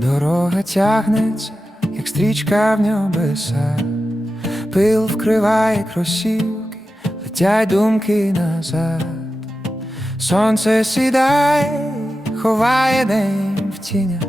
Дорога тягнеться, як стрічка в небеса, пил вкриває кросівки, летять думки назад. Сонце сідає, ховає день в тінях,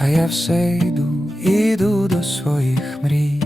а я все йду, іду до своїх мрій.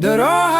Дорога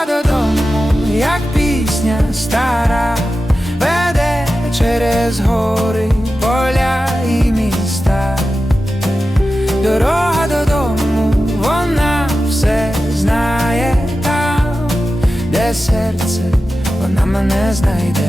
najde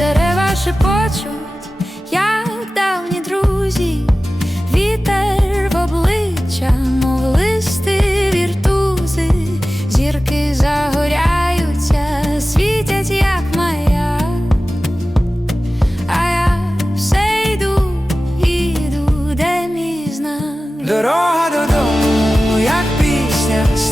Dreva še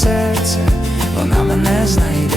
серце, вона мене знайде.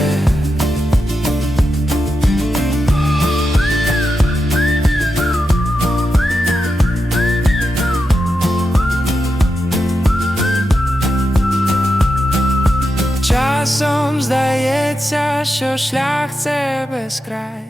Часом здається, що шлях це безкрай,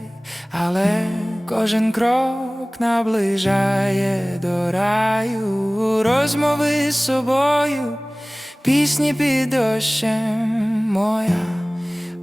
але кожен крок наближає до раю, розмови з собою, пісні під дощем моя,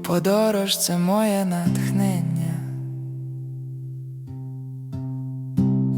подорож це моє натхнення.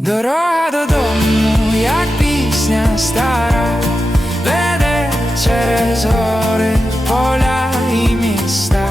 Дорога додому, як пісня стара, веде через гори, поля і міста.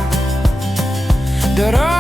Дорога